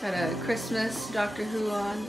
Got a Christmas Doctor Who on.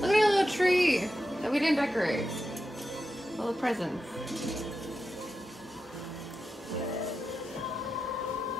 Look at our little tree that we didn't decorate. Little presents.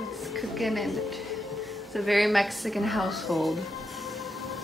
It's cooking and it's a very Mexican household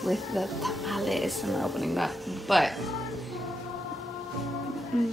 with the tamales. I'm not opening that, but. Mm.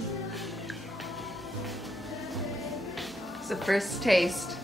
It's the first taste.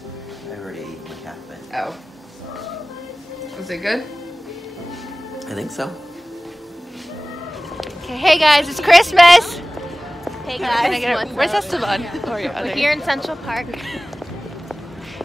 I already ate my half. Oh. Was it good? I think so. Okay, hey guys, it's Christmas! Hey Can I guys, get what's where's up? Esteban? Oh, yeah, We're here in Central Park.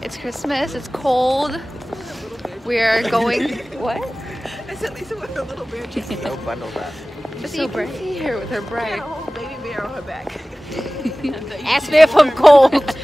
It's Christmas, it's cold. We are going. what? I said Lisa with her little bear just So bundled up. Just so bright. See her with her had a whole baby bear on her back. Ask me if I'm cold.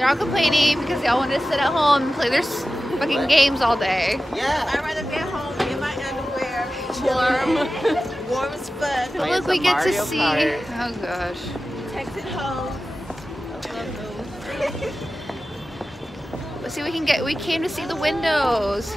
They're all complaining because they all want to sit at home and play their fucking What? games all day. Yeah. I'd rather be at home in my underwear, warm, warm as fuck, But look, we some get to see. Kart. Oh gosh. texting home. Let's see, we can get. We came to see the windows.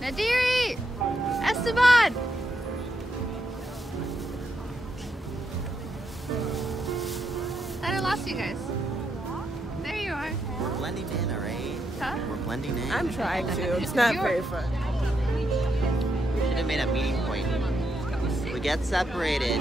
Nadiri! Esteban! I lost you guys. There you are. We're blending in, alright? Huh? We're blending in. I'm trying to. It's not You're- very fun. should have made a meeting point. We get separated.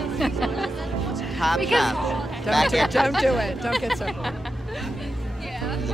Top Because- top. Back in. Don't do it. Don't get so.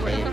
Babe.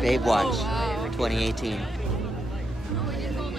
Babe Watch oh, wow. 2018.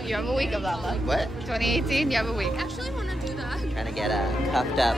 You have a week of that left. What? 2018, you have a week. Actually, I want to do that. I'm trying to get uh, cuffed up.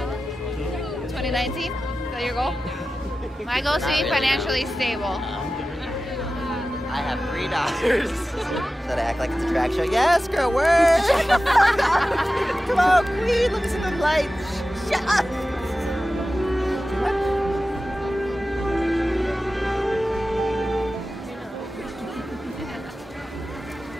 2019? That your goal? My goal is to be really, financially stable. Um, I have three daughters. so to act like it's a drag show. Yes, girl, word. Shut the fuck up. Come on, queen. Let me see them lights. Shut up.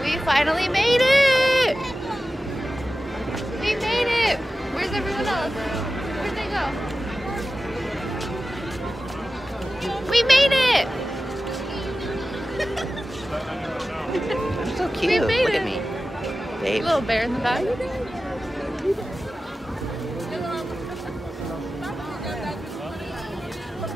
We finally made it! We made it! You're so cute. made Look it. at me. Babe. Little bear in the back.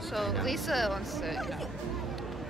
So Lisa wants to, you know,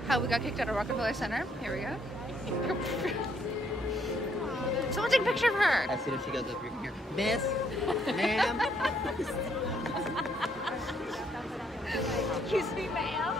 how we got kicked out of Rockefeller Center. Here we go. Someone take a picture of her. I see if she goes up here. here. Miss, ma'am. Excuse me, ma'am.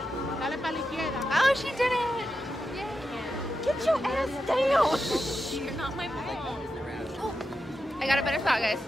Oh, she did it! Get your ass down. You're not my mom. I got a better thought, guys.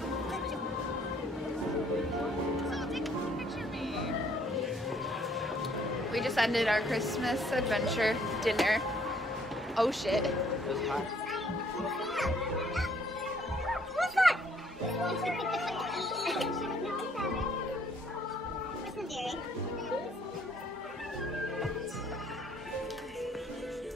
We just ended our Christmas adventure dinner. Oh shit. It was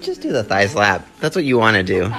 just do the thigh slap. That's what you want to do.